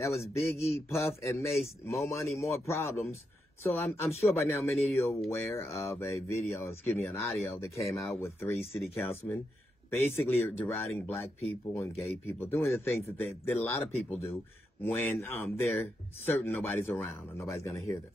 That was Biggie, Puff, and Mase. More money, more problems. So I'm, I'm sure by now many of you are aware of a video, excuse me, an audio that came out with three city councilmen basically deriding black people and gay people, doing the things that, they, that a lot of people do when um, they're certain nobody's around or nobody's going to hear them.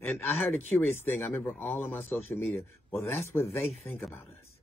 And I heard a curious thing. I remember all on my social media, well, that's what they think about us.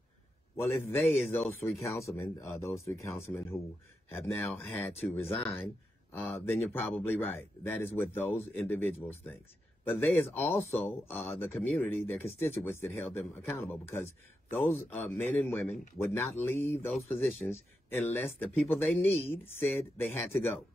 Well, if they is those three councilmen, uh, those three councilmen who have now had to resign, uh, then you're probably right. That is what those individuals think. But they is also uh, the community, their constituents that held them accountable because those uh, men and women would not leave those positions unless the people they need said they had to go.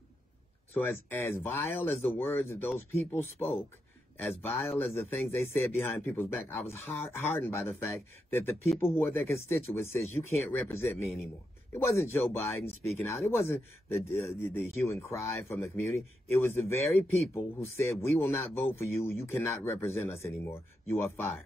So as, as vile as the words that those people spoke, as vile as the things they said behind people's back, I was hardened by the fact that the people who are their constituents says, you can't represent me anymore. It wasn't Joe Biden speaking out. It wasn't the, uh, the hue and cry from the community. It was the very people who said, we will not vote for you. You cannot represent us anymore. You are fired.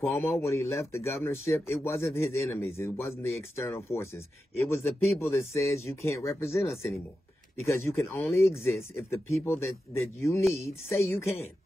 Cuomo, when he left the governorship, it wasn't his enemies. It wasn't the external forces. It was the people that says you can't represent us anymore because you can only exist if the people that, that you need say you can.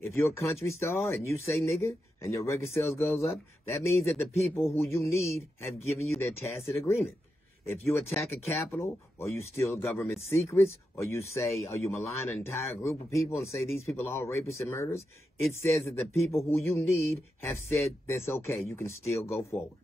If you're a country star and you say nigga and your record sales goes up, that means that the people who you need have given you their tacit agreement. If you attack a capital or you steal government secrets or you say, or you malign an entire group of people and say these people are all rapists and murderers, it says that the people who you need have said that's okay. You can still go forward.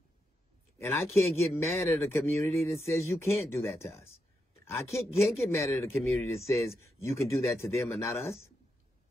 And I can't get mad at a community that says you can't do that to us. I can't, can't get mad at a community that says you can do that to them and not us.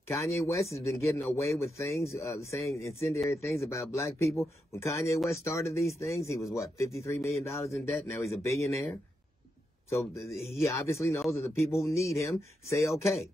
Kanye West has been getting away with things, uh, saying incendiary things about black people. When Kanye West started these things, he was what, $53 million in debt? Now he's a billionaire. So he obviously knows that the people who need him say, okay,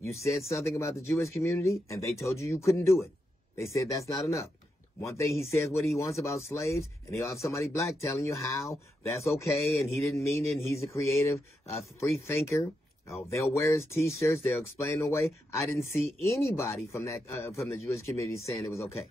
you said something about the Jewish community and they told you you couldn't do it. They said that's not enough. One thing he says what he wants about slaves, and he'll have somebody black telling you how that's okay, and he didn't mean it, and he's a creative, uh, free thinker. Oh, they'll wear his T-shirts. They'll explain away. I didn't see anybody from that uh, from the Jewish community saying it was okay,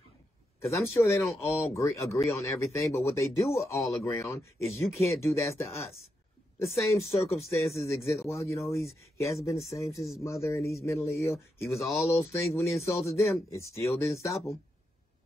because I'm sure they don't all agree agree on everything. But what they do all agree on is you can't do that to us. The same circumstances exist. Well, you know, he's he hasn't been the same since his mother, and he's mentally ill. He was all those things when he insulted them. It still didn't stop him.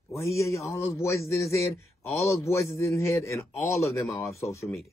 Well, he had all those voices in his head, all those voices in his head, and all of them are off social media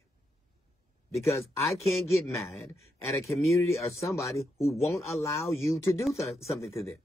because I can't get mad at a community or somebody who won't allow you to do th- something to them.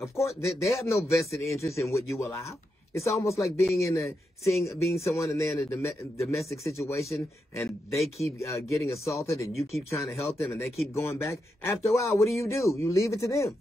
Of course, they, they, have no vested interest in what you allow. It's almost like being in a seeing being someone and they're in a dom- domestic situation and they keep uh, getting assaulted and you keep trying to help them and they keep going back. After a while, what do you do? You leave it to them,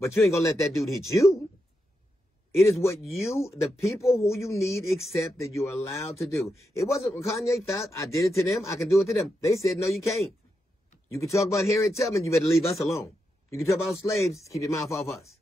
but you ain't gonna let that dude hit you. It is what you, the people who you need, accept that you're allowed to do. It wasn't Kanye thought I did it to them. I can do it to them. They said, no, you can't. You can talk about Harriet Tubman. You better leave us alone. You can talk about slaves. Keep your mouth off us.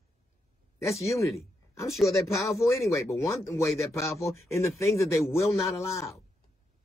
That's unity. I'm sure they're powerful anyway, but one way they're powerful in the things that they will not allow,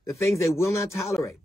the things they will not tolerate.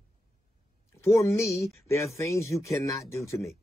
For me, there are things you cannot do to me.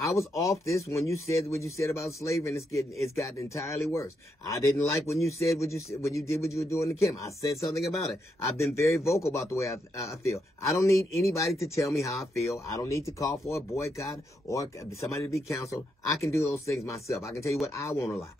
I was off this when you said what you said about slavery, and it's getting it's gotten entirely worse. I didn't like when you said what you said when you did what you were doing to Kim. I said something about it. I've been very vocal about the way I, I feel. I don't need anybody to tell me how I feel. I don't need to call for a boycott or somebody to be counseled. I can do those things myself. I can tell you what I won't allow.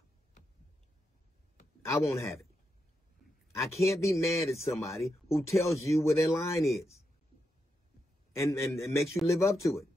I won't have it. I can't be mad at somebody who tells you where their line is and, and, and makes you live up to it.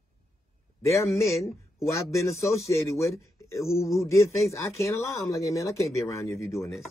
There are men who I've been associated with who, who did things I can't allow. I'm like, hey, man, I can't be around you if you're doing this.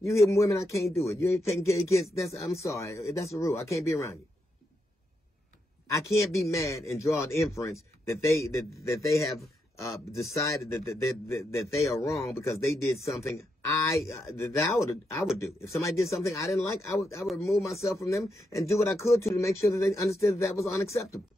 You hitting women, I can't do it. You ain't taking care of kids. That's I'm sorry. That's a rule. I can't be around you. I can't be mad and draw an inference that they that that they have uh, decided that, that that, that they are wrong because they did something I uh, that I would I would do. If somebody did something I didn't like, I would I would remove myself from them and do what I could to to make sure that they understood that, that was unacceptable.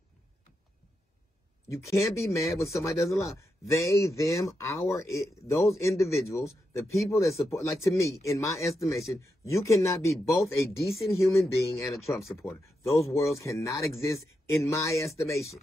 You can't be mad when somebody doesn't allow. They, them, our, it, those individuals, the people that support, like to me, in my estimation, you cannot be both a decent human being and a Trump supporter. Those worlds cannot exist in my estimation.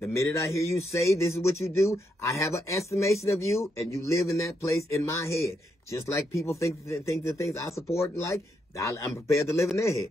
The minute I hear you say this is what you do, I have an estimation of you and you live in that place in my head. Just like people think, think the things I support and like, I'm prepared to live in their head.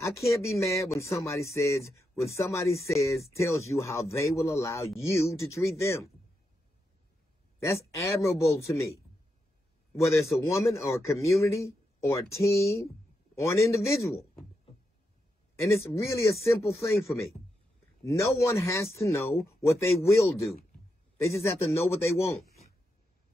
I can't be mad when somebody says, when somebody says, tells you how they will allow you to treat them. That's admirable to me. Whether it's a woman or a community or a team or an individual. And it's really a simple thing for me. No one has to know what they will do. They just have to know what they want.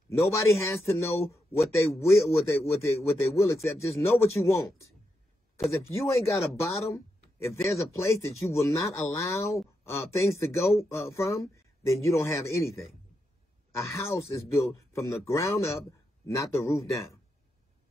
Nobody has to know what they will, what they, what they, what they will accept. Just know what you want. Because if you ain't got a bottom, if there's a place that you will not allow uh, things to go uh, from, then you don't have anything. A house is built from the ground up, not the roof down.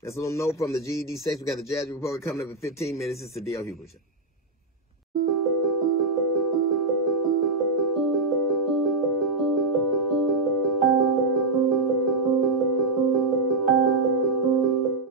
That's a little note from the GED section. We got the Jazz Report coming up in 15 minutes. It's the D.L. Hughley Show.